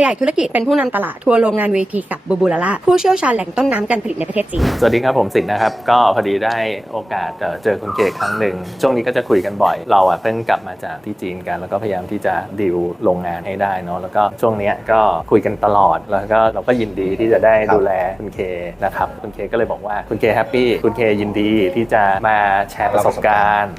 ขยายธุรกิจเป็นผู้นำตลาดทัวร์โรงงาน VP กับบูบูลาล่าผู้เชี่ยวชาญแหล่งต้นน้ำการผลิตในประเทศจีน สวัสดีครับผมสิทธิ์นะครับ ก็พอดีได้โอกาสเอ่อเจอคุณเกศครั้งหนึ่ง ช่วงนี้ก็จะคุยกันบ่อย เราอะเพิ่งกลับมาจากที่จีนกัน แล้วก็พยายามที่จะดีลโรงงานให้ได้เนาะแล้วก็ช่วงเนี้ยก็คุยกันตลอดแล้วก็เราก็ยินดีที่จะได้ครับดูแลคุณเคนะครับคุณเคก็เลยบอกว่าคุณเคแฮปปี้คุณเคยินดีที่จะมาแชร์ประสบการณ์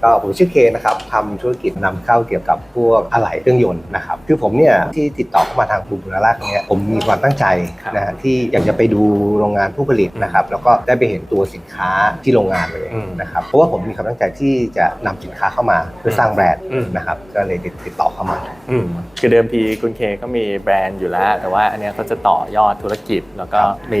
ก็ผมชื่อเคนะครับทำธุรกิจนำเข้าเกี่ยวกับพวกอะไหล่เครื่องยนต์นะครับคือผมเนี่ยที่ติดต่อเข้ามาทางบูบูลาร่าเนี่ยผมมีความตั้งใจครับนะฮะที่อยากจะไปดูโรงงานผู้ผลิตนะครับแล้วก็ได้ไปเห็นตัวสินค้าที่โรงงานเลยอืมนะครับเพราะว่าผมมีความตั้งใจที่จะนำสินค้าเข้ามาเพื่อสร้างแบรนด์อืมนะครับก็เลยติดต่อเข้ามาอืมคือเดิมทีคุณเคก็มีแบรนด์อยู่แล้ว แต่ว่าอันเนี้ยเขาจะต่อยอดธุรกิจ แล้วก็ครับมี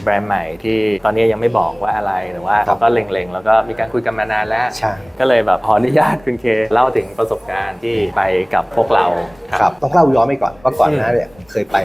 แบรนด์ใหม่ที่ตอนนี้ยังไม่บอกว่าอะไรแต่ว่าครับเขาก็เล็งๆ แล้วก็มีการคุยกันมานานแล้วใช่ก็เลยแบบขออนุญาตคุณเคเล่าถึงประสบการณ์ที่ไปกับพวกเราครับต้องเล่าย้อนไปก่อนว่าก่อนหน้าเนี่ยผมเคยไป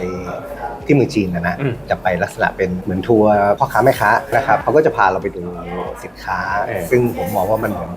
ที่เมืองจีนนะนะอืมจะไปลักษณะเป็นเหมือนทัวร์พ่อค้าแม่ค้านะครับเขาก็จะพาเราไปดูสินค้า เออซึ่งผมมองว่ามันเหมือน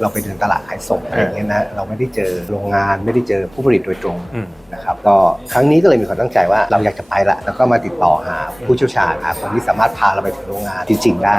เราไปเดินตลาดขายส่งอะไรอย่างเงี้ยนะเราไม่ได้เจอโรงงาน ไม่ได้เจอผู้ผลิตโดยตรง อืม นะครับก็ครั้งนี้ก็เลยมีความตั้งใจว่าเราอยากจะไปละแล้วก็มาติดต่อหาผู้เชี่ยวชาญหาคนที่สามารถพาเราไปถึงโรงงานจริงๆได้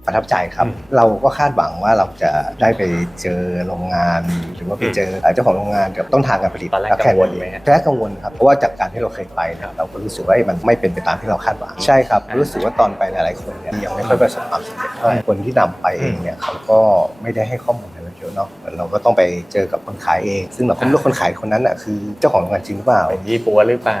ประทับใจครับอืมเราก็คาดหวังว่าเราจะได้ไปเจอโรงงาน หรือว่าไปเจอเจ้าของโรงงานกับต้นทางการผลิตตอนแรกล้วค่กังวลไหมฮะแรกกังวลครับเพราะว่าจากการที่เราเคยไปเนี่ยเราก็รู้สึกว่ามันไม่เป็นไปตามที่เราคาดหวังใช่ครับอ่ารู้รู้สึกว่าตอนไปหลายๆคนเนี่ยยังไม่ค่อยประสบความสำเร็จเท่าไหร่คนที่นำไปเองเนี่ยเขาก็ไม่ได้ให้ข้อมูลอะไร เยอะเนาะเราก็ต้องไปเจอกับคนขายเอง ซึ่งเราก็ไม่รู้ว่าคนขายคนนั้นอะคือเจ้าของโรงงานจริงหรือเปล่าเป็นยี่ปัวหรือเปล่า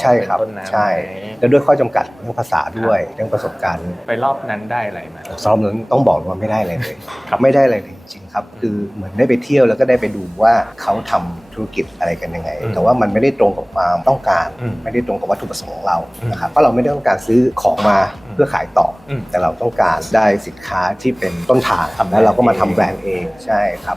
ใช่ครับเป็นต้นน้ำใช่ไหมแล้วด้วยข้อจำกัดเรื่องภาษาด้วยเรื่องประสบการณ์ ไปรอบนั้นได้อะไรมาสำหรับนั้นต้องบอกว่าไม่ได้อะไรเลยครับไม่ได้อะไรเลย จริงๆครับ คือเหมือนได้ไปเที่ยวแล้วก็ได้ไปดูว่าเขาทำธุรกิจอะไรกันยังไงอืมแต่ว่ามันไม่ได้ตรงกับความต้องการอืมไม่ได้ตรงกับวัตถุประสงค์ของเราอืมนะครับเพราะเราไม่ได้ต้องการซื้อของมาอืมเพื่อขายต่ออมแต่เราต้องการได้สินค้าที่เป็นต้นทางทำแบรนด์แล้วเราก็มาทำเองแบรนด์เองใช่ครับ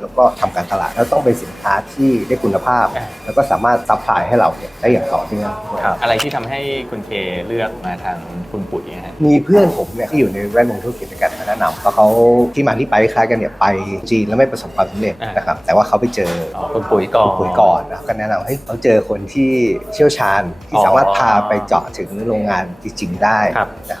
แล้วก็ทำการตลาดแล้วต้องเป็นสินค้าที่ได้คุณภาพอ่าแล้วก็สามารถซัพพลายให้เราเนี่ยได้อย่างต่อเนื่องด้วยอะไรที่ทำให้คุณเคเลือกมาทางคุณปุ๋ยฮะมีเพื่อนผมเนี่ยที่อยู่ในแวดวงธุรกิจในการแนะนำเพราะเขาที่มาที่ไปคล้ายกันเนี่ยไปจีนแล้วไม่ประสบความสำเร็จอ่านนะครับแต่ว่าเขาไปเจออ๋อคุณปุ๋ยก่อนคุณปุ๋ยก่อนนะก็แนะนำให้เขาเจอคนที่เชี่ยวชาญที่อ๋อสามารถพาไปเจาะถึงโรงงานจริง ๆ ได้ครับนะค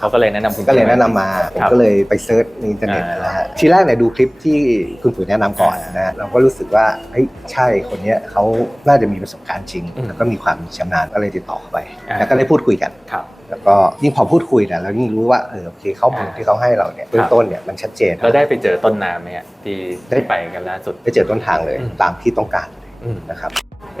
รัเขาบก็เลยแนะนำคุณก็เลยแนะนำมาผมครับก็เลยไปเซิร์ชในอินเทอร์เน็ตอ่านนะฮะทีแรกเนี่ยดูคลิปที่คุณปุ๋ยแนะนำก่อนนะฮะเราก็รู้สึกว่าเฮ้ยใช่คนเนี้ยเขาน่าจะมีประสบการณ์จริงอืมแล้วก็มีความชำนาญก็เลยติดต่อเข้าไปอ่าแล้วก็ได้พูดคุยกันครับ แล้วก็ยิ่งพอพูดคุยเนี่ยเรายิ่งรู้ว่าเออโอเคข้อมูลที่เขาให้เราเนี่ยเบื้องต้นเนี่ยมันชัดเจนแล้วได้ไปเจอต้นน้ำไหมฮะที่ได้ได้ไปกันล่าสุดได้เจอต้นทางเลยอืมตามที่ต้องการเลยอืมนะครับเ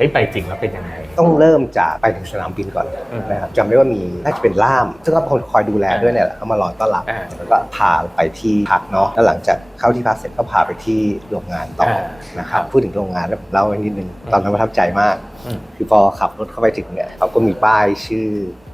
อ้ยไปจริงแล้วเป็นยังไง ต้องเริ่มจากไปถึงสนามบินก่อนอืมนะครับจำได้ว่ามีน่าจะเป็นล่าม ซึ่งก็เป็นคนคอยดูแลด้วยเนี่ยแหละเขามารอต้อนรับอ่าแล้วก็พาไปที่พักเนาะแล้วหลังจากเข้าที่พักเสร็จก็พาไปที่โรงงานต่ออ่านะครับพูดถึงโรงงานแล้วผมเล่าไว้นิดนึงตอนนั้นประทับใจมากอืมคือพอขับรถเข้าไปถึงเนี่ยเขาก็มีป้ายชื่อ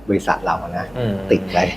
บริษัทเราอะนะอืมติดเลย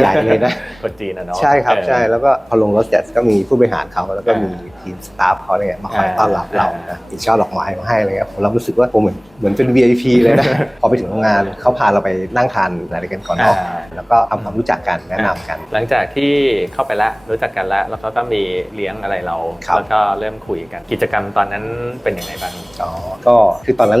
ใหญ่เลยนะ คนจีนอะเนาะใช่ครับเออใช่แล้วก็พอลงรถเสร็จก็มีผู้บริหารเขาแล้วก็อ่ามีมีทีมสตาฟเขาเนี่ยมาคอยอ่าต้อนรับเราอ่านะมีช่อดอกไม้มาให้อะไรเงี้ยผมเรารู้สึกว่าผมเหมือนเหมือนเป็น VIP เลยนะ พอไปถึงโรงงานเขาพาเราไปนั่งทานอะไรกันก่อนเนาะอ่า แล้วก็ทำความรู้จักกันแนะนำกัน หลังจากที่เข้าไปแล้วรู้จักกันแล้ว แล้วเขาก็มีเลี้ยงอะไรเรา ครับ แล้วก็เริ่มคุยกัน กิจกรรมตอนนั้นเป็นยังไงบ้าง อ๋อก็คือตอนนั้น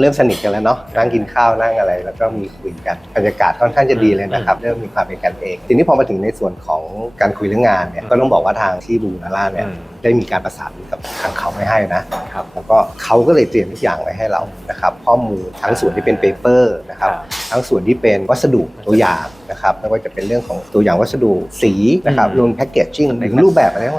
เริ่มสนิทกันแล้วเนาะนั่งกินข้าวนั่งอะไร แล้วก็มีคุยกันบรรยากาศค่อนข้างจะดีเลยนะครับเริ่มมีความเป็นกันเอง ทีนี้พอมาถึงในส่วนของการคุยเรื่องงานเนี่ยก็ต้องบอกว่าทางที่บูนาร่าเนี่ยอืมได้มีการประสานกับทางเขาไม่ให้นะครับแล้วก็เขาก็เลยเตรียมทุกอย่างไว้ให้เรานะครับข้อมูลทั้งส่วนที่เป็นเปเปอร์นะครับครับทั้งส่วนที่เป็นวัสดุตัวอย่างนะครับไม่ว่าจะเป็นเรื่องของตัวอย่างวัสดุสีนะครับอืมรวมแพ็กเกจจิ้งหรือรูปแบบอะไรทั้ง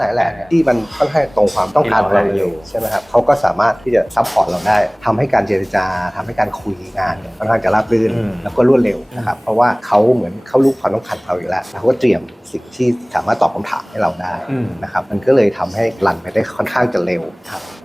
หลายแหละเนี่ยที่มันค่อนข้างตรงความต้องการของเราที่เราเลอยู่ยใช่ไหมครับเขาก็สามารถที่จะซัพพอร์ตเราได้ทำให้การเจรจาทำให้การคุยงานเนี่ยค่อนข้างจะราบรื่นอืมแล้วก็รวดเร็วนะครับเพราะว่าเขาเหมือนเขารู้ความต้องการเราอยู่แล้วเขาก็เตรียมสิ่งที่สามารถตอบคำถามให้เราได้อืมนะครับมันก็เลยทำให้รันไปได้ค่อนข้างจะเร็ว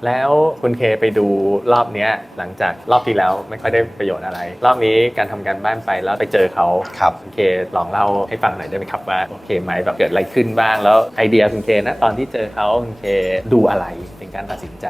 แล้วคุณเคไปดูรอบเนี้ยหลังจากรอบที่แล้วไม่ค่อยได้ประโยชน์อะไร รอบนี้การทำการบ้านไปแล้วไปเจอเขาครับคุณเคลองเล่าให้ฟังหน่อยได้ไหมครับว่าโอเคไหมแบบเกิดอะไรขึ้นบ้าง แล้วไอเดียคุณเคนะตอนที่เจอเขาคุณเคดูอะไรเป็นการตัดสินใจ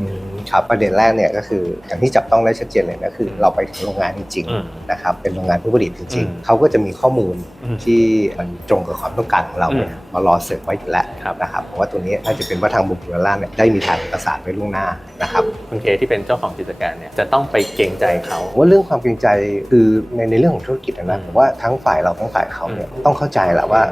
อืม ครับประเด็นแรกเนี่ยก็คืออย่างที่จับต้องได้ชัดเจนเลยก็คือ เราไปถึงโรงงานจริงอืมๆนะครับเป็นโรงงานผู้ผลิตจริงอืมๆเขาก็จะมีข้อมูลอืมที่มันตรงกับความต้องการของเราเนี่ยอืมมารอเสิร์ฟไว้อยู่แล้วครับนะครับเพราะว่าตัวนี้น่าจะเป็นว่าทางบุคคลล่างเนี่ยได้มีทางเอกสารไว้ล่วงหน้านะครับคุณเคที่เป็นเจ้าของกิจการเนี่ยจะต้องไปเกรงใจเขาผมว่าเรื่องความเกรงใจคือในในเรื่องของธุรกิจนะนะอืมผมว่าทั้งฝ่ายเราทั้งฝ่ายเขาเนี่ยอืมต้องเข้าใจแหละว่า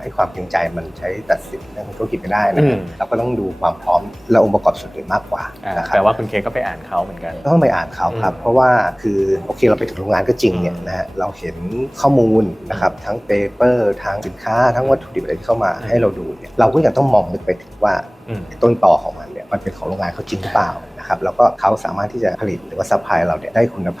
ไอ้ความเกรงใจมันใช้ตัดสินเรื่องของธุรกิจไม่ได้นะอืมเราก็ต้องดูความพร้อมและองค์ประกอบส่วนอื่นมากกว่าอ่านะครับแปลว่าคุณเคก็ไปอ่านเขาเหมือนกัน ต้องไปอ่านเขาครับอืมเพราะว่าคือโอเคเราไปถึงโรงงานก็จริงเนี่ยนะฮะเราเห็นข้อมูลนะครับทั้งเปเปอร์ทั้งสินค้าทั้งวัตถุดิบอะไรที่เข้ามาอืมให้เราดูเนี่ยเราก็ยังต้องมองลึกไปถึงว่าอืมต้นต่อของมันเนี่ยมันเป็นของโรงงานเขาจริงหรือเปล่านะครับแล้วก็เขาสามารถที่จะผลิตหรือว่าซัพพลายเราเนี่ยได้คุณภ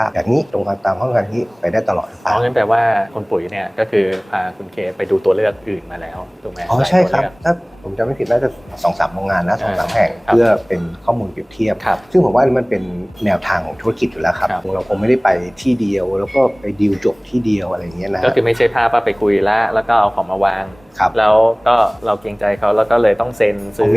าพอย่างนี้ตรงตามข้อการนี้ไปได้ตลอดหรือเปอ๋ล่าองั้นแปลว่าคุณปุ๋ยเนี่ยก็คือพาคุณเคไปดูตัวเลือกอื่นมาแล้วถูกไหมอ๋อหลายใช่ครับตัวเลือกถ้า ผมจำไม่ผิดน่าจะสองสามโรงงานนะสองสามอ่าแห่งครับเพื่อเป็นข้อมูลเปรียบเทียบครับซึ่งผมว่ามันเป็นแนวทางของธุรกิจอยู่แล้วครับครับ เราคงไม่ได้ไปที่เดียว แล้วก็ไปดีลจบที่เดียวอะไรอย่างเงี้ยนะก็คือไม่ใช่ภาพว่าไปคุยแล้วแล้วก็เอาของมาวางครับแล้วก็เราเกรงใจเขาแล้วก็เลยต้องเซ็นผซื้มอไ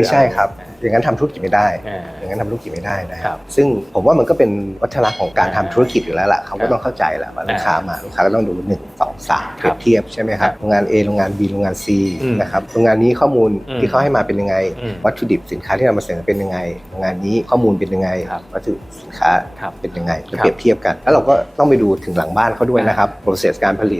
ม่ใช่ครับอย่างนั้นทำธุรกิจไม่ได้อ่าอย่างนั้นทำธุรกิจไม่ได้นะครับ ซึ่งผมว่ามันก็เป็นวัฒนธรรมของการทำธุรกิจอยู่แล้วล่ะเขาก็ต้องเข้าใจแหละว่าลูกค้ามาลูกค้าก็ต้องดูหนึ่งสองสามเปครัรีบยบเทียบใช่ไหมครัครับบโรงงาน A โรงงาน B โรงงาน C อืมนะครับโรงงานนี้ข้อมูลอืมที่เขาให้มาเป็นยังไงอืมวัตถุดิบสินค้าที่เรามาเสนอเป็นยังไงโรงงานนี้ข้อมูลเป็นยังไงครับวัตถุสินค้าครับเป็นยังไงครับเปรียบเทียบกัน แล้วเราก็ต้องไปดูถึงหลังบ้านเขาด้วยนะครับ process การผลิ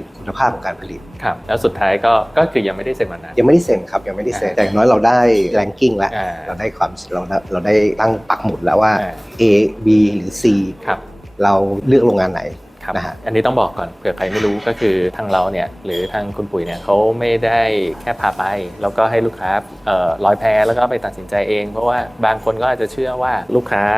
ตคุณภาพของการผลิตครับแล้วสุดท้ายก็ก็คือยังไม่ได้เซ็นวันนั้นยังไม่ได้เซ็นครับยังไม่ได้เซ็นอ่าแต่อย่างน้อยเราได้ ranking แล้วอ่าเราได้ความเราได้เราได้ตั้งปักหมุดแล้วว่าอ่า A B หรือ C ครับเราเลือกโรงงานไหน ครับนะฮะ อันนี้ต้องบอกก่อนเผื่อใครไม่รู้ก็คือทางเราเนี่ยหรือทางคุณปุ๋ยเนี่ยเขาไม่ได้แค่พาไป แล้วก็ให้ลูกค้าเอ่อลอยแพแล้วก็ไปตัดสินใจเอง เพราะว่าบางคนก็อาจจะเชื่อว่าลูกค้า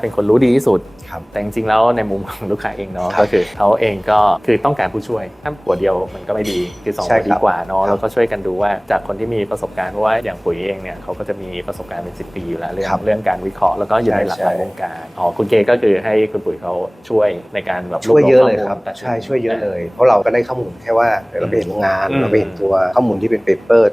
เป็นคนรู้ดีที่สุด ครับแต่จริงๆแล้วในมุมของลูกค้าเองเนาะครับก็คือเขาเองก็คือต้องการผู้ช่วยถ้าหัวเดียวมันก็ไม่ดีคือสองใช่หัวครับดีกว่าเนาะครับแล้วก็ช่วยกันดูว่าจากคนที่มีประสบการณ์เพราะว่าอย่างปุ๋ยเองเนี่ยเขาก็จะมีประสบการณ์เป็นสิปีอยู่แล้วเรื่องครับเรื่องการวิเคราะห์แล้วก็อยู่ในหลักใช่หลายวงการอ๋อคุณเกก็คือให้คุณปุ๋ยเขาช่วยในการแบบรช่วยเยอะเลยวครับข้มูตัดสินใช่ช่วยเยอะเลย เพราะเราก็ได้ข้อมูลแค่ว่าเดี๋ยวเราไปเห็นโรงงานอืมเราไปเห็นตัวข้อมูลที่เป็นเปเปอร์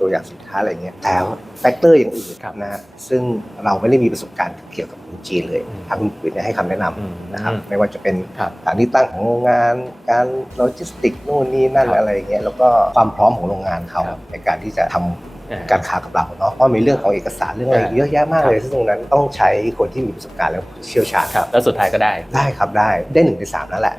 ตัวอย่างสินค้าอะไรเงี้ยแต่ แฟกเตอร์อย่างอื่นครับนะฮะซึ่งเราไม่ได้มีประสบการณ์เกี่ยวกับเมืองจีนเลยอืมทางคุณปุ๋ยเนี่ยให้คำแนะนอืมำนะครับไม่ว่าจะเป็นครับสถานที่ตั้งของโรงงาน การโลจิสติกนู่นนี่นั่นครับอะไรเงี้ยแล้วก็ความพร้อมของโรงงานเขาครับในการที่จะทำอ่า การค้ากับเราเนาะเพราะมีเรื่องของเอกสารเรื่องอะไรอ่าเยอะแยะมากครับเลยซึ่งตรงนั้นต้องใช้คนที่มีประสบการณ์และเชี่ยวชาญครับแล้วสุดท้ายก็ได้ได้ครับได้ได้หนึ่งในสามนั่นแหละ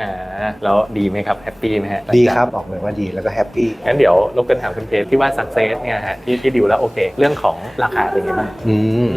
อ่าแล้วดีไหมครับแฮปปี้ไหมฮะดีครับบอกเลยว่าดีแล้วก็แฮปปี้งั้นเดี๋ยวรบกวนถามคุณเพที่ว่าสักเซสเนี่ยฮะที่ที่ดิวแล้วโอเค เรื่องของราคาเป็นไงบ้างอืม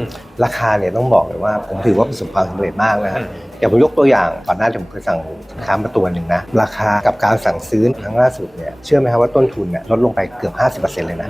ราคาเนี่ยต้องบอกเลยว่าผมถือว่าประสบความสำเร็จมากนะฮะ อย่างผมยกตัวอย่างก่อนหน้าผมเคยสั่งสินค้ามาตัวหนึ่งนะ ราคากับการสั่งซื้อครั้งล่าสุดเนี่ยเชื่อไหมครับว่าต้นทุนเนี่ยลดลงไปเกือบ 50%เลยนะ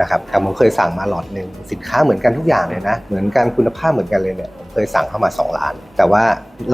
นะครับแต่ผมเคยสั่งมาหลอดหนึ่งสินค้าเหมือนกันทุกอย่างเลยนะ เหมือนกันคุณภาพเหมือนกันเลยเนี่ยผมเคยสั่งเข้ามา 2 ล้าน แต่ว่า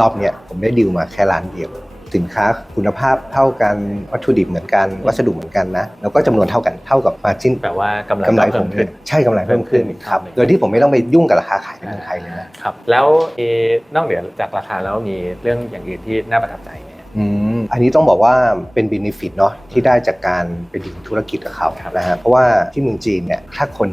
รอบเนี้ยผมได้ดิวมาแค่ล้านเดียว สินค้าคุณภาพเท่ากันวัตถุดิบเหมือนกันวัสดุเหมือนกันนะแล้วก็จำนวนเท่ากันเท่ากับมาจิ้นแปลว่ากำไรกำไรเพิ่ผมมขึ้ขึ้นนใช่กำไรเพิ่มขึ้นครับครับโดยที่ผมไม่ต้องไปยุ่งกับราคาขายในเมืองไทยเลยนะครับ แล้วเอ่อนอกเหนือจากราคาแล้วมีเรื่องอย่างอื่นที่น่าประทับใจไหม อืม อันนี้ต้องบอกว่าเป็นเบนฟิตเนาะที่ได้จากการไปดึงธุรกิจกับเขาครับนะฮะเพราะว่าที่เมืองจีนเนี่ยถ้าคน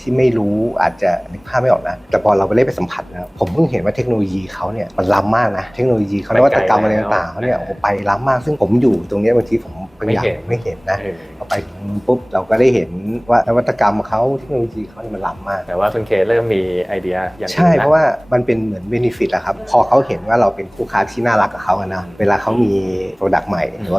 ที่ไม่รู้อาจจะนึกภาพไม่ออกนะ แต่พอเราไปเล่นไปสัมผัสนะผมเพิ่งเห็นว่าเทคโนโลยีเขาเนี่ยมันล้ำมากนะเทคโนโลยีเขานวัตกรรมอะไรต่างๆเขาเนี่ยโอ้โหไปล้ำมากซึ่งผมอยู่ตรงเนี้ยบางทีผม บางอย่างไม่เห็นนะเออพอไปถึงปุ๊บเราก็ได้เห็นว่านวัตกรรมเขาเทคโนโลยีเขาเนี่ยมันล้ำมาก แต่ว่าคุณเคเริ่มมีไอเดียอย่างอื่นใช่ลเพราะว่ามันเป็นเหมือนเบนฟิตอะครับพอเขาเห็นว่าเราเป็นคู่ค้าที่น่ารักกับเขาอะนะเวลาเขามีโปรดักต์ใหม่หรือว่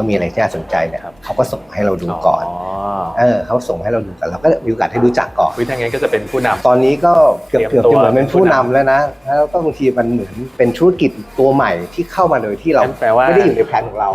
ามีอะไรที่น่าสนใจเนี่ยครับเขาก็ส่งให้เราดูก่อนอ๋อเออเขาส่งให้เราดูก่อนเราก็มีโอกาสให้รู้จักก่อนวิธีงั้นก็จะเป็นผู้นำตอนนี้ก็เกือบเตรีเกืยอมบตัวจะเหมือนเป็นผู้นำแล้วนะแล้วก็บางทีมันเหมือนเป็นธุรกิจตัวใหม่ที่เข้ามาโดยที่เรางั้นแปลว่าไม่ได้อยู่ในแผนของเรา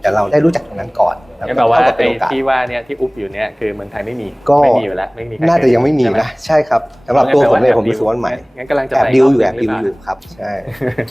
แต่เราได้รู้จักตรงนั้นก่อนก็แปลว่าเท่ากับเป็ไอ้นโอกาสที่ว่าเนี่ยที่อุบอยู่เนี่ยคือเมืองไทยไม่มีก็ไม่มีอยู่แล้วไม่มีใครน่าจะยังไม่มีใช่หนะใช่ครับสำหรับตัวผมเนี่ยผมแปลรู้สึกว่ามันใหม่งั้นกำลังจะแอบไปดิวอยู่รแอบหดินึ่วงหอรืยู่เปล่าครับใช่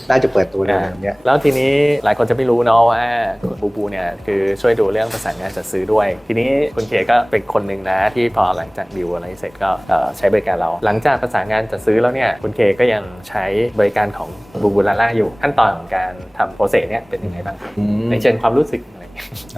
น่าจะเปิดตัวในเดือนเนี้ยแล้วทีนี้หลายคนจะไม่รู้เนาะว่าคุณบูบูเนี่ยคือช่วยดูเรื่องประสานงานจัดซื้อด้วย ทีนี้คุณเคก็เป็นคนหนึ่งนะที่พอหลังจากดิวอะไรเสร็จก็เอ่อใช้บริการเรา หลังจากประสานงานจัดซื้อแล้วเนี่ยคุณเคก็ยังใช้บริการของบูบูลาล่าอยู่ขั้นตอนของการทำโปรเซสเนี่ยเป็นยังไงบ้างครับอืมในเชิงความรู้สึก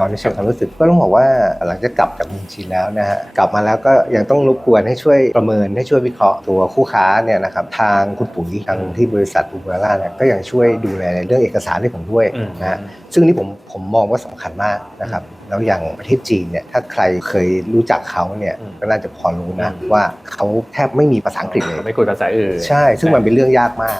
อะไรเอาในเชิงความรู้สึกก็ต้องบอกว่าหลังจากกลับจากเมืองจีนแล้วนะฮะกลับมาแล้วก็ยังต้องรบกวนให้ช่วยประเมินให้ช่วยวิเคราะห์ตัวคู่ค้าเนี่ยนะครับทางคุณปุ๋ยทางที่บริษัทบูบาร่าเนี่ยก็ยังช่วยดูแลในเรื่องเอกสารให้ผมด้วยอืมนะฮะซึ่งนี่ผมผมมองว่าสำคัญมากนะครับ แล้วอย่างประเทศจีนเนี่ยถ้าใครเคยรู้จักเขาเนี่ยอืมก็น่าจะพอรู้นะอืม ว่าเขาแทบไม่มีภาษาอังกฤษเลย ไม่คุยภาษาอื่นใช่ ซึ่งมันเป็นเรื่องยากมาก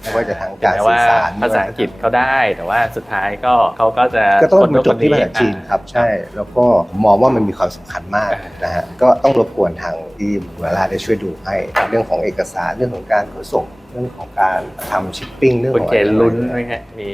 ไม่ว่าจะทางการแต่สื่ว่าอสาร ภาษาอังกฤษเขาได้ แต่ว่าสุดท้ายก็เขาก็จะก็ต้องคนมาจบที่ภาษาจีนอ่ครับ ใช่ แล้วก็ผมมองว่ามันมีความสำคัญมากอ่านนะฮะ ก็ต้องรบกวนทางที่เวลาได้ช่วยดูให้ เรื่องของเอกสารเรื่องของการขนส่ง เรื่องของการทำชิปปิ้งเรื่องคุขณองเกณฑ์ลุ้นไหมฮะมี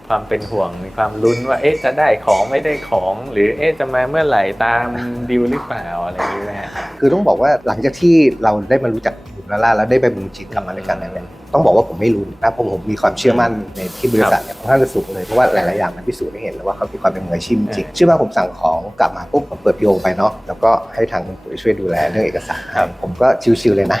ความเป็นห่วงมีความลุ้นว่าเอ๊ะจะได้ของไม่ได้ของ หรือเอ๊ะจะมาเมื่อไหร่ตามดีลหรือเปล่าอะไรอย่างนี้นะฮะคือต้องบอกว่าหลังจากที่เราได้มารู้จักบุลาล่าแล้วได้ไปเมืองจีนกลับมาในการนั้นเนี่ยต้องบอกว่าผมไม่รู้นะผมผมมีความเชื่อมั่นในที่บริษัทเนี่ยค่อนข้างจะสูงเลยเพราะว่าหลายๆอย่างมันพิสูจน์ให้เห็นแล้วว่าเขามีความเป็นมืออาชีพจริงๆเชื่อว่าผมสั่งของกลับมาปุ๊บผมเปิดพีโอไปเนาะแล้วก็ให้ทางคุณปุ๋ยช่วยดูแลเรื่องเอกสารครับผมก็ชิวๆเลยนะ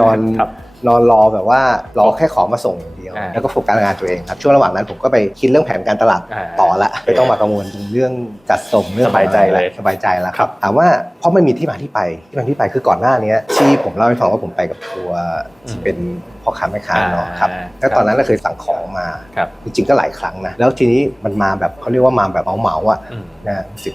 นอนครับ นอนรอแบบว่ารอแค่ของมาส่งอย่างเดียว อ่าแล้วก็โฟกัสงานตัวเองครับช่วงระหว่างนั้นผมก็ไปคิดเรื่องแผนการตลาดอ่าต่อละไม่ต้องมากังวลถึงเรื่องจัดส่งเรื่องสบายใจเลย สบายใจแล้วครับถามว่าเพราะมันมีที่มาที่ไปที่มาที่ไปคือก่อนหน้านี้ที่ผมเล่าให้ฟังว่าผมไปกับทัวร์ที่เป็นพ่อค้าแม่ค้าเนาะครับอ่าแล้วตอนนั้นเราเคยสั่งของมา ครับจริงๆก็หลายครั้งนะแล้วทีนี้มันมาแบบเขาเรียกว่ามาแบบเหมาๆอะ อืม นะสิ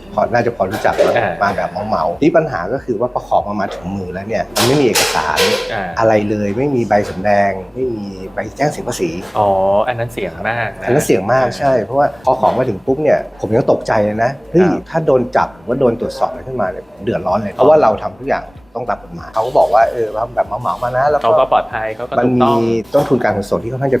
พอน่าจะพอรู้จักแล้วอ่ามาแบบเหมาๆนี่ปัญหาก็คือว่าพอของมามาถึงมือแล้วเนี่ยมันไม่มีเอกสารอ่า อะไรเลยไม่มีใบสำแดง ไม่มีใบแจ้งเสียภาษีอ๋อ อันนั้นเสี่ยงมากนะอันนั้นเสี่ยงมากใช่ เพราะว่าพอของมาถึงปุ๊บเนี่ยผมยังตกใจเลยนะเฮ้ยครับถ้าโดนจับหรือว่าโดนตรวจสอบอะไรขึ้นมาเนี่ยผมเดือดร้อนเลยเพราะว่าเราทำทุกอย่างต้องตามกฎหมายเขาก็บอกว่าเออว่าแบบเหมาๆมานะแล้วเขาก็ปลอดภัยเขาก็มันถูกมีต้องต้นทุนการขนส่งที่ค่อนข้างจะ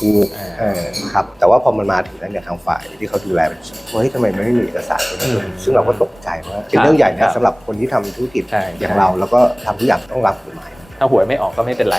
ถูกอ่าเออครับแต่ว่าพอมันมาถึงแล้วเนี่ยทางฝ่ายที่เขาดูแลมันเฮ้ยทำไมมันไม่มีเอกสารตรงนี้อืมซึ่งเราก็ตกใจว่าเป็นเรื่องใหญ่ครันะบสำหรับคนที่ทำธุรกิจใช่อย่างเรา แล้วก็ทำทุกอย่างต้องรับกฎหมายถ้าหวยไม่ออกก็ไม่เป็นไร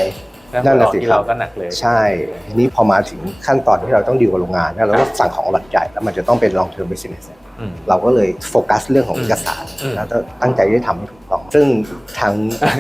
ถ้าหนั่วยนอน่ะอกสิที่ครับเราก็หนักเลย ใช่ทีนี้พอมาถึงขั้นตอนที่เราต้องดีลกับโรงงานเนี่ยเราก็สั่งของหลักใหญ่แล้วมันจะต้องเป็น long term business เนี่ยอืมเราก็เลยโฟกัสเรื่องของเอกสารอืมแล้วก็ตั้งใจที่จะทำให้ถูกต้อง ซึ่งทาง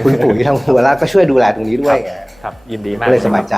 คุณปุ๋ยทางหัวล่าก็ช่วยดูแลตรงนี้ด้วยไง ครับยินดีมากก็เลยสบายใจ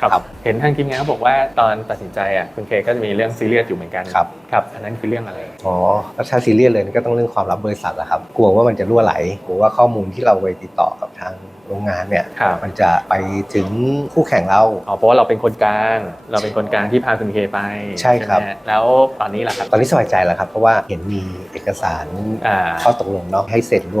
ครับครับ เห็นทางทีมงานเขาบอกว่าตอนตัดสินใจอะคุณเคก็จะมีเรื่องซีเรียสอยู่เหมือนกันครับครับอันนั้นคือเรื่องอะไรอ๋อแล้วถ้าซีเรียสเลยก็ต้องเรื่องความลับบริษัทแหละครับกลัวว่ามันจะรั่วไหลกลัวว่าข้อมูลที่เราไปติดต่อกับทางโรงงานเนี่ยครับมันจะไปถึงคู่แข่งเราอ๋อเพราะว่าเราเป็นคนกลาง เราเป็นคนกลางที่พาคุณเคไป ใช่ครับไหมฮะแล้วตอนนี้ล่ะครับ ตอนนี้สบายใจแล้วครับ เพราะว่าเห็นมีเอกสารอ่าข้อตกลงเนาะให้เซ็นร่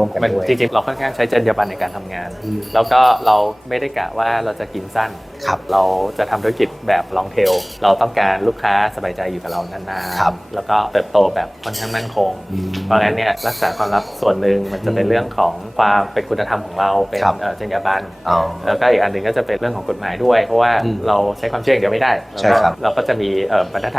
วมกันมันด้วยจริงๆเราค่อนข้างใช้จรรยาบรรณในการทำงานอืมแล้วก็เราไม่ได้กะว่าเราจะกินสั้นครับเราจะทำธุรกิจแบบลองเทลเราต้องการลูกค้าสบายใจอยู่กับเรานานครับๆแล้วก็เติบโตแบบค่อนข้างมั่นคง อืม เพราะงั้นเนี่ยรักษาความลับส่วนหนึ่งมันจะเป็นอืมเรื่องของความเป็นคุณธรรมของเราเป็นครับ เอ่อจรรยาบรรณ อ๋อ แล้วก็อีกอันหนึ่งก็จะเป็นเรื่องของกฎหมายด้วย เพราะว่าอืมเราใช้ความเชื่ออย่างเดียวไม่ได้ใช่ครับเราก็จะมีเอ่อบรรทัดฐ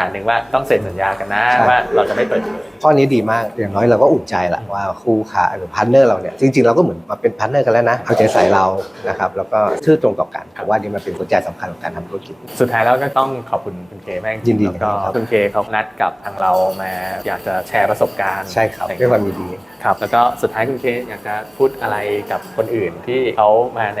านหนึ่งว่าต้องเซ็นสัญญากันนะใช่ ว่าเราจะไม่เปิดเผย ข้อนี้ดีมากอย่างน้อยเราก็อุ่นใจละว่าคู่ค้าหรือพาร์ทเนอร์เราเนี่ยจริงๆเราก็เหมือนมาเป็นพาร์ทเนอร์กันแล้วนะเอาใจใส่เรานะครับแล้วก็ซื่อตรงต่อกันผมว่านี่มันเป็นหัวใจสำคัญของการทำธุรกิจ สุดท้ายแล้วก็ต้องขอบคุณคุณเคแม่งยินดีแล้วก็ครับคุณเคเขานัดกับทางเรามาอยากจะแชร์ประสบการณ์ใช่ครับอะได้วยความยินดีครับแล้วก็สุดท้ายคุณเคอยากจะพูดอะไรกับคนอื่นที่เขามาใ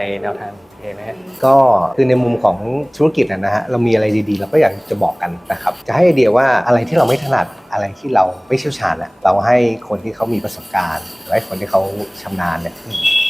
นแนวทางของเคไหมฮะก็คือในมุมของธุรกิจนะนะฮะเรามีอะไรดีๆ เราก็อยากจะบอกกันนะครับจะให้ไอเดียว่าอะไรที่เราไม่ถนัดอะไรที่เราไม่เชี่ยวชาญน่ะเราให้คนที่เขามีประสบการณ์หรือให้คนที่เขาชำนาญเนี่ย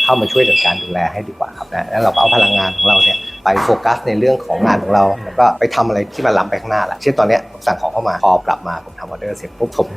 เข้ามาช่วยจัดการดูแลให้ดีกว่าครับนะแล้วเราก็เอาพลังงานของเราเนี่ยไปโฟกัสในเรื่องของงานของเราแล้วก็ไปทำอะไรที่มันล้ำไปข้างหน้าแหละเช่นตอนนี้ผมสั่งของเข้ามาพอกลับมาผมทำออเดอร์เสร็จปุ๊บผม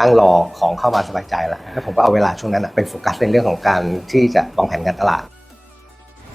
นั่งรอของเข้ามาสบายใจแล้วแล้วผมก็เอาเวลาช่วงนั้นไปโฟกัสในเรื่องของการที่จะวางแผนการตลาด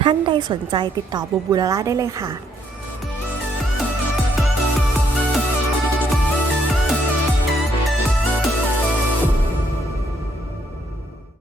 ท่านใดสนใจติดต่อบูบูลาร่าได้เลยค่ะ